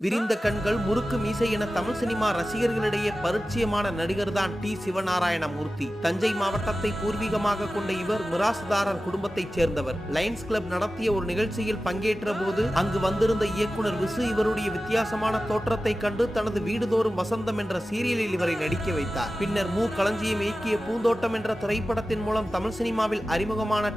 விரிந்த கண்கள் முறுக்கு மீசை என தமிழ் சினிமா ரசிகர்களிடையே பரிச்சயமான நடிகர் தான் டி. சிவநாராயணமூர்த்தி. தஞ்சை மாவட்டத்தை பூர்வீகமாக கொண்ட இவர் மிராசுதாரர் குடும்பத்தைச் சேர்ந்தவர். லயன்ஸ் கிளப் நடத்திய ஒரு நிகழ்ச்சியில் பங்கேற்ற போது அங்கு வந்திருந்த இயக்குனர் விசு இவருடைய வித்தியாசமான தோற்றத்தை கண்டு தனது வீடுதோறும் வசந்தம் என்ற சீரியலில் இவரை நடிக்க வைத்தார். பின்னர் மு. களஞ்சியம் இயக்கிய பூந்தோட்டம் என்ற திரைப்படத்தின் மூலம் தமிழ் சினிமாவில் அறிமுகமான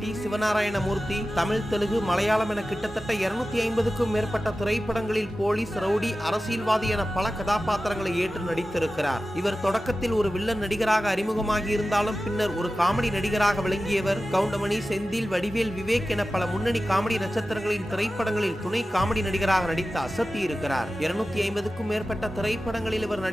டி. சிவநாராயணமூர்த்தி தமிழ் தெலுங்கு மலையாளம் என கிட்டத்தட்ட இருநூத்தி ஐம்பதுக்கும் மேற்பட்ட திரைப்படங்களில் போலீஸ் ரவுடி அரசியல்வாதி என பல கதாபாத்திரங்களை ஏற்று நடித்திருக்கிறார். இவர் தொடக்கத்தில் ஒரு வில்லன் நடிகராக அறிமுகமாகி இருந்தாலும் பின்னர் ஒரு காமெடி நடிகராக விளங்கியவர். கவுண்டமணி செந்தில் வடிவேல் விவேக் என பல முன்னணி காமெடி நட்சத்திரங்களின் திரைப்படங்களில் துணை காமெடி நடிகராக நடித்து அசத்தி இருக்கிறார். இருநூத்தி ஐம்பதுக்கும் மேற்பட்ட திரைப்படங்களில் இவர்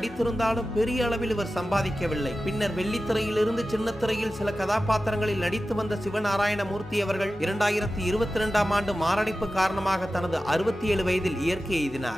நடித்திருந்தாலும் பெரிய அளவில் இவர் சம்பாதிக்கவில்லை. பின்னர் வெள்ளித்திரையிலிருந்து சின்ன திரையில் சில கதாபாத்திரங்களில் நடித்து வந்த சிவநாராயணமூர்த்தி அவர்கள் இரண்டாயிரத்தி இருபத்தி இரண்டாம் ஆண்டு மாரடைப்பு காரணமாக தனது அறுபத்தி ஏழு வயதில் இயற்கை எய்தினார்.